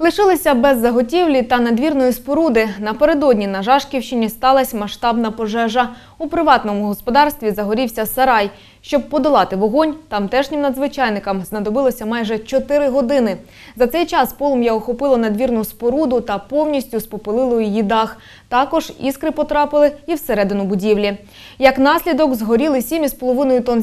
Лишилися без заготівлі та надвірної споруди. Напередодні на Жашківщині сталася масштабна пожежа. У приватному господарстві загорівся сарай. Щоб подолати вогонь, тамтешнім надзвичайникам знадобилося майже 4 години. За цей час полум'я охопило надвірну споруду та повністю спопилило її дах. Також іскри потрапили і всередину будівлі. Як наслідок, згоріли 7,5 тонн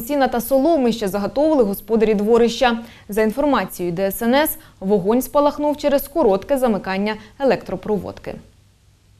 сіна та соломи, що заготовили господарі дворища. За інформацією ДСНС, вогонь спалахнув через коротке замикання електропроводки.